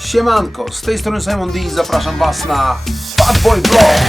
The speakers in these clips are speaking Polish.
Siemanko, z tej strony Simon D zapraszam Was na Fatboy Vlog.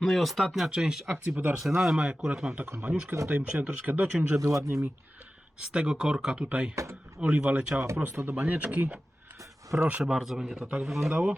No i ostatnia część akcji pod arsenałem, a akurat mam taką baniuszkę, tutaj musiałem troszkę dociąć, żeby ładnie mi z tego korka tutaj oliwa leciała prosto do banieczki. Proszę bardzo, będzie to tak wyglądało.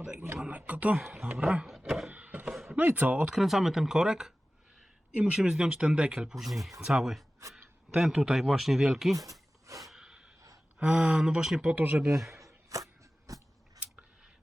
Odegnij pan lekko to, dobra. No i co, odkręcamy ten korek i musimy zdjąć ten dekiel później, cały. Ten tutaj właśnie wielki. A, no właśnie po to, żeby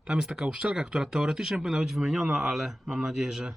tam jest taka uszczelka, która teoretycznie powinna być wymieniona, ale mam nadzieję, że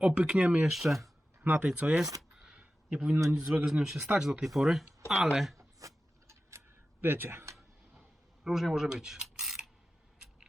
opykniemy jeszcze na tej, co jest. Nie powinno nic złego z nią się stać do tej pory, ale wiecie, różnie może być.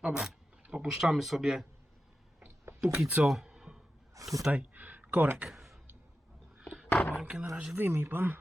Dobra, popuszczamy sobie póki co tutaj korek. Bańkę na razie wyjmij pan.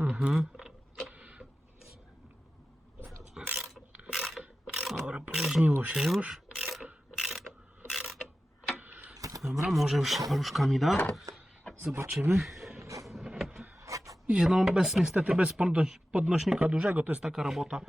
Mhm. Dobra, poluźniło się już. Dobra, może już się paluszkami da. Zobaczymy. Idzie no bez, niestety bez podnoś- podnośnika dużego. To jest taka robota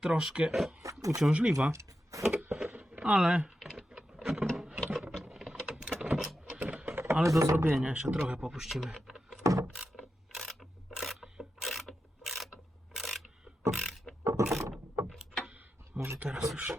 troszkę uciążliwa. Ale ale do zrobienia jeszcze trochę popuścimy. Może teraz już.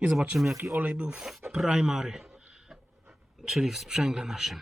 I zobaczymy jaki olej był w primary, czyli w sprzęgle naszym.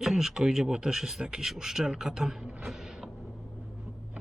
Ciężko idzie, bo też jest jakaś uszczelka tam.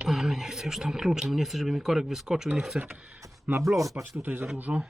Ale nie chcę już tam kluczem, nie chcę, żeby mi korek wyskoczył, nie chcę na blorpać tutaj za dużo.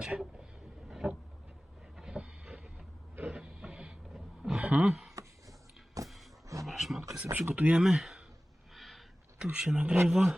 Idzie. Aha. Dobra, szmatkę przygotujemy. Tu się nagrywa.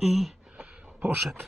I poszedł.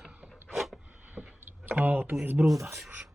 O, tu jest brudas już.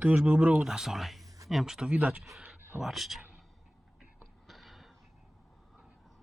Tu już był brudas olej. Nie wiem, czy to widać. Zobaczcie.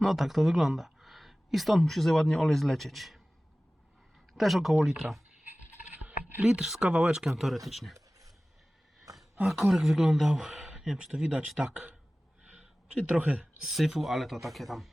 No tak to wygląda. I stąd musi za ładnie olej zlecieć. Też około litra. Litr z kawałeczkiem teoretycznie. A korek wyglądał, nie wiem czy to widać, tak. Czyli trochę syfu, ale to takie tam,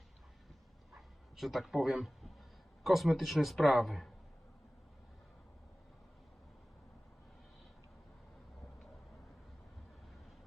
że tak powiem, kosmetyczne sprawy.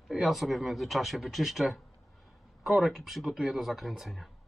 Ja sobie w międzyczasie wyczyszczę korek i przygotuję do zakręcenia.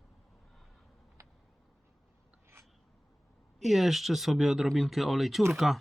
I jeszcze sobie odrobinkę olejciurka.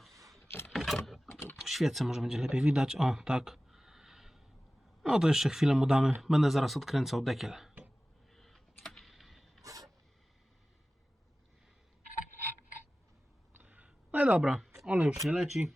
Po świece może będzie lepiej widać. O, tak. No to jeszcze chwilę mu damy. Będę zaraz odkręcał dekiel. No i dobra, olej już nie leci.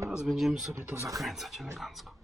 Teraz będziemy sobie to zakręcać elegancko.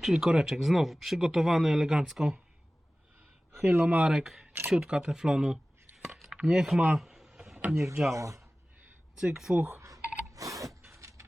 Czyli koreczek znowu przygotowany elegancko. Chylomarek, ciutka teflonu. Niech ma, niech działa. Cyk, fuch.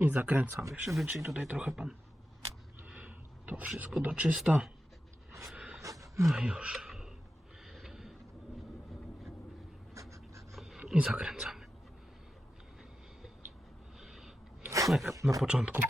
I zakręcamy. Jeszcze wytrzyj tutaj trochę pan. To wszystko do czysta. No już. I zakręcamy. Jak na początku.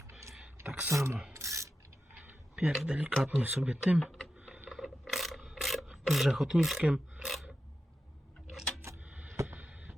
Tak samo. Pierw delikatnie sobie tym grzechotniczkiem.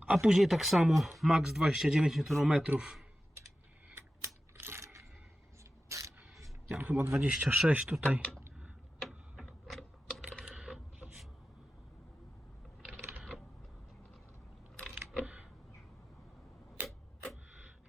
A później tak samo max 29 Nm. Ja chyba 26 tutaj.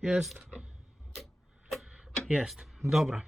Jest. Jest. Dobra.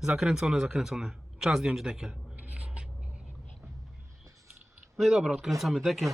Zakręcone, zakręcone. Czas zdjąć dekiel. No i dobra, odkręcamy dekiel.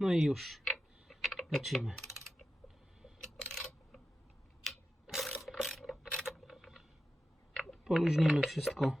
No i już. Lecimy. Poluźnimy wszystko.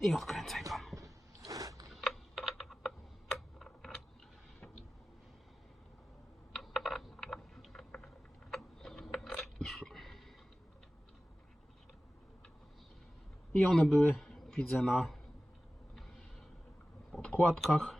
I odkręcaj. I one były, widzę, na podkładkach.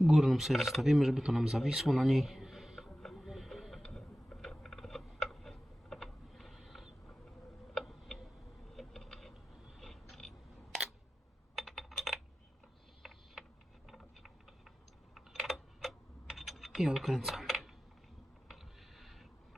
Górną sobie zostawimy, żeby to nam zawisło na niej.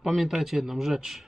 Pamiętajcie jedną rzecz.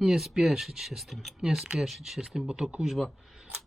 Nie spieszyć się z tym. Nie spieszyć się z tym, bo to kuźwa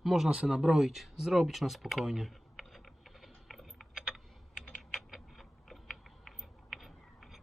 można se nabroić, zrobić na spokojnie.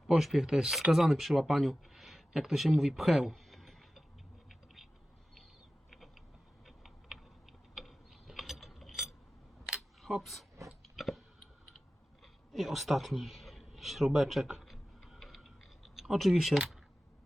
Pośpiech to jest wskazany przy łapaniu, jak to się mówi, pcheł. Hops. I ostatni śrubeczek. Oczywiście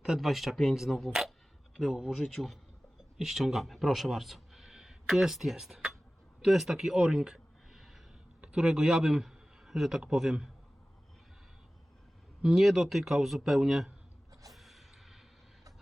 T25 znowu było w użyciu. I ściągamy. Proszę bardzo. Jest, jest. To jest taki o-ring, którego ja bym, że tak powiem, nie dotykał zupełnie.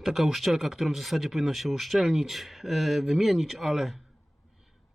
Taka uszczelka, którą w zasadzie powinno się uszczelnić, e, wymienić, ale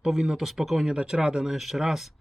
powinno to spokojnie dać radę. No jeszcze raz.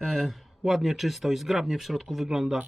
E, ładnie czysto i zgrabnie w środku wygląda.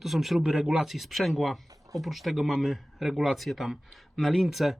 To są śruby regulacji sprzęgła. Oprócz tego mamy regulację tam na lince.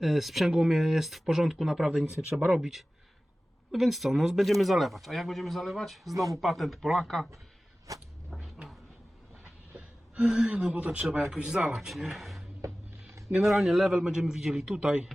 E, Sprzęgło jest w porządku, naprawdę nic nie trzeba robić. No więc co, no będziemy zalewać. A jak będziemy zalewać? Znowu patent Polaka. No bo to trzeba jakoś zalać, nie? Generalnie level będziemy widzieli tutaj.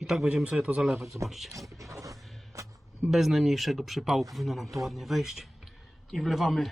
I tak będziemy sobie to zalewać, zobaczcie. Bez najmniejszego przypału powinno nam to ładnie wejść. I wlewamy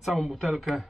całą butelkę.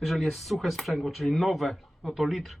Jeżeli jest suche sprzęgło, czyli nowe, no to litr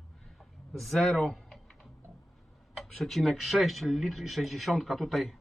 0,6, czyli litr i 60. Tutaj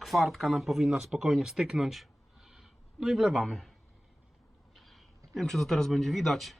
kwartka nam powinna spokojnie styknąć. No i wlewamy. Nie wiem, czy to teraz będzie widać.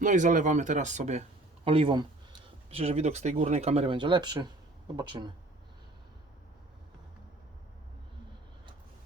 No i zalewamy teraz sobie oliwą. Myślę, że widok z tej górnej kamery będzie lepszy. Zobaczymy.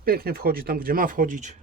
Pięknie wchodzi tam, gdzie ma wchodzić.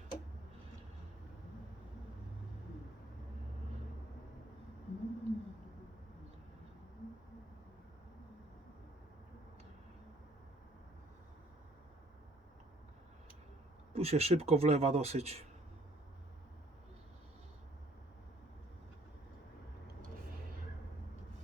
Tu się szybko wlewa dosyć.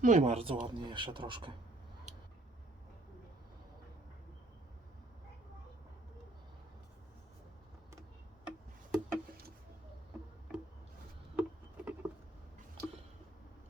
No i bardzo ładnie jeszcze troszkę.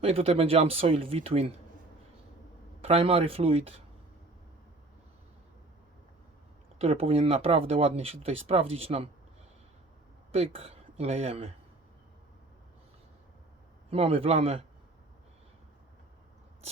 No i tutaj będzie Amsoil Between Primary Fluid, który powinien naprawdę ładnie się tutaj sprawdzić nam. Pyk lejemy. Mamy wlane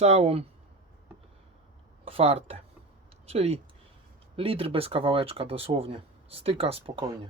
całą kwartę. Czyli litr bez kawałeczka dosłownie. Styka spokojnie.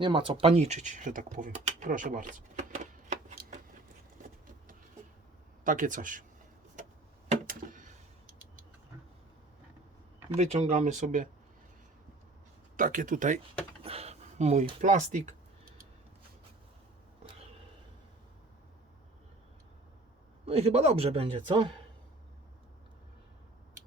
Nie ma co paniczyć, że tak powiem. Proszę bardzo. Takie coś. Wyciągamy sobie takie tutaj mój plastik. No i chyba dobrze będzie, co?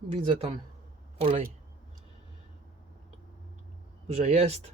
Widzę tam olej, że jest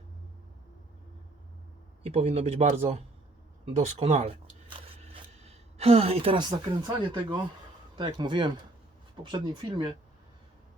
i powinno być bardzo doskonale. I teraz zakręcanie tego, tak jak mówiłem w poprzednim filmie,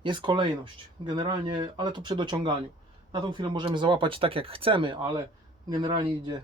jest kolejność. Generalnie, ale to przy dociąganiu. Na tą chwilę możemy załapać tak jak chcemy, ale generalnie idzie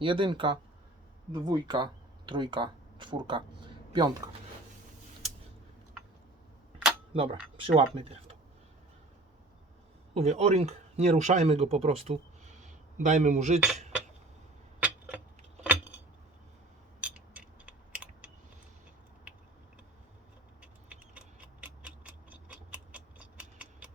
jedynka, dwójka, trójka, czwórka, Piątka. Dobra, przyłapmy pierw to. Mówię, o-ring, nie ruszajmy go po prostu. Dajmy mu żyć.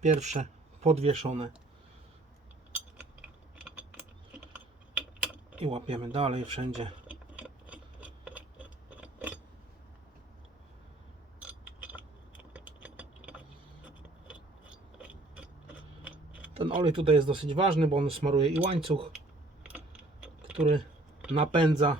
Pierwsze podwieszone. I łapiemy dalej wszędzie. Ten olej tutaj jest dosyć ważny, bo on smaruje i łańcuch, który napędza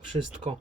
wszystko.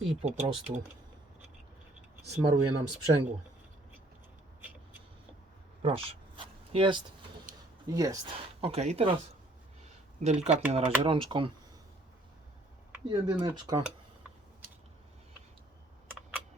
I po prostu smaruje nam sprzęgło. Proszę. Jest. Jest. Ok, i teraz delikatnie na razie rączką. Jedyneczka.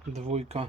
Dwójka.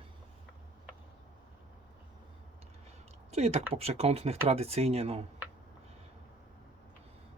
Czyli tak po przekątnych tradycyjnie, no.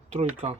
Trójka.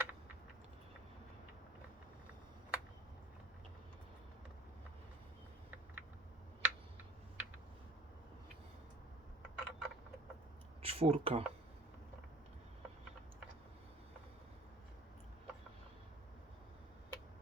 Czwórka.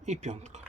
I piątka.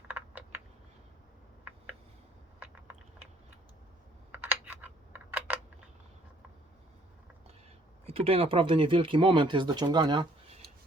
I tutaj naprawdę niewielki moment jest do ciągania,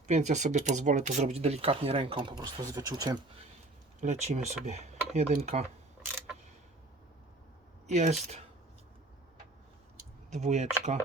więc ja sobie pozwolę to zrobić delikatnie ręką, po prostu z wyczuciem. Lecimy sobie. Jedynka. Jest. Dwójeczka.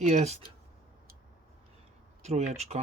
Jest. Trójeczka.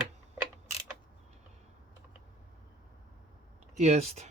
Jest.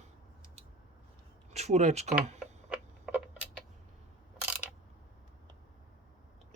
Czwóreczka.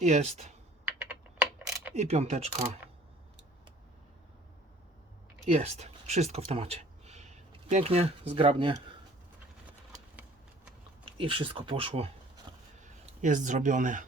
Jest. I piąteczka. Jest. Wszystko w temacie. Pięknie, zgrabnie. I wszystko poszło. Jest zrobione.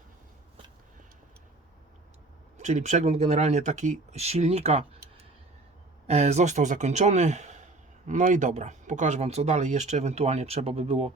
Czyli przegląd generalnie taki silnika e, został zakończony. No i dobra, pokażę Wam co dalej jeszcze ewentualnie trzeba by było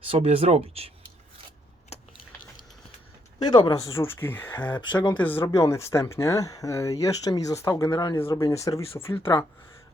sobie zrobić. No i dobra, żuczki, e, przegląd jest zrobiony wstępnie. E, Jeszcze mi zostało generalnie zrobienie serwisu filtra,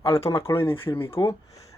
ale to na kolejnym filmiku.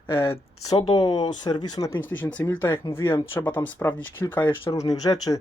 E, Co do serwisu na 5000 mil, tak jak mówiłem, trzeba tam sprawdzić kilka jeszcze różnych rzeczy,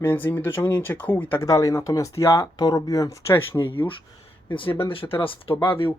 między innymi dociągnięcie kół i tak dalej, natomiast ja to robiłem wcześniej już, więc nie będę się teraz w to bawił.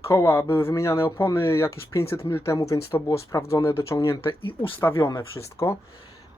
Koła były wymieniane opony jakieś 500 mil temu, więc to było sprawdzone, dociągnięte i ustawione wszystko.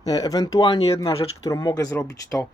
Ewentualnie jedna rzecz, którą mogę zrobić to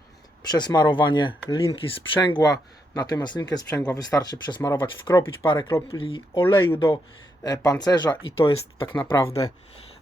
przesmarowanie linki sprzęgła. Natomiast linkę sprzęgła wystarczy przesmarować, wkropić parę kropli oleju do e, pancerza i to jest tak naprawdę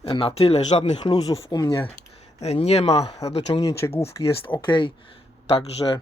e, na tyle. Żadnych luzów u mnie e, nie ma. Dociągnięcie główki jest ok. Także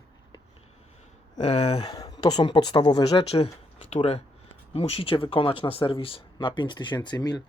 to są podstawowe rzeczy, które musicie wykonać na serwis na 5000 mil.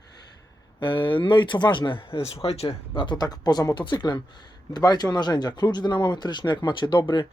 No i co ważne, słuchajcie, a to tak poza motocyklem, dbajcie o narzędzia. Klucz dynamometryczny, jak macie dobry,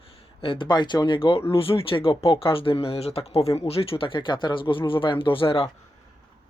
e, dbajcie o niego, luzujcie go po każdym, e, że tak powiem, użyciu, tak jak ja teraz go zluzowałem do zera.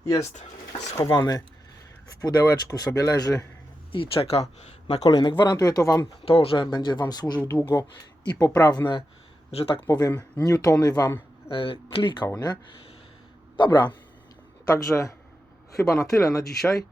Jest schowany w pudełeczku, sobie leży i czeka na kolejne. Gwarantuję to Wam to, że będzie Wam służył długo i poprawne, że tak powiem, newtony Wam e, klikał, nie? Dobra, także chyba na tyle na dzisiaj.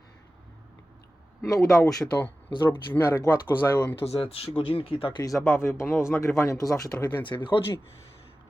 No udało się to zrobić w miarę gładko, zajęło mi to ze 3 godzinki takiej zabawy, bo no z nagrywaniem to zawsze trochę więcej wychodzi.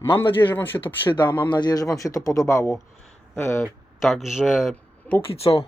Mam nadzieję, że Wam się to przyda, mam nadzieję, że Wam się to podobało. E, także póki co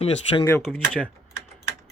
u mnie sprzęgiełko, widzicie,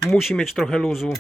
musi mieć trochę luzu.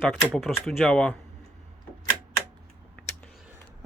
Tak to po prostu działa.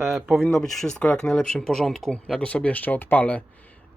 E, powinno być wszystko jak w najlepszym porządku. Ja go sobie jeszcze odpalę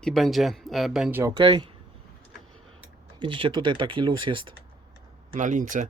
i będzie, e, będzie ok. Widzicie, tutaj taki luz jest na lince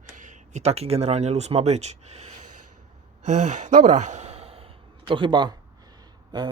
i taki generalnie luz ma być. E, dobra, to chyba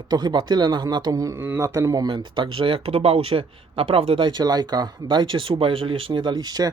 to chyba tyle na, na, tą, na ten moment. Także jak podobało się, naprawdę dajcie lajka, dajcie suba, jeżeli jeszcze nie daliście,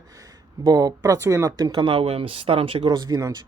bo pracuję nad tym kanałem, staram się go rozwinąć.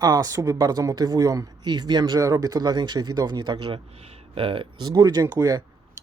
A suby bardzo motywują i wiem, że robię to dla większej widowni, także e, z góry dziękuję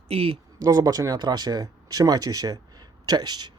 i do zobaczenia na trasie. Trzymajcie się. Cześć!